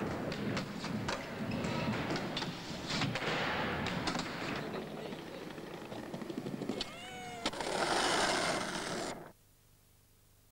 何?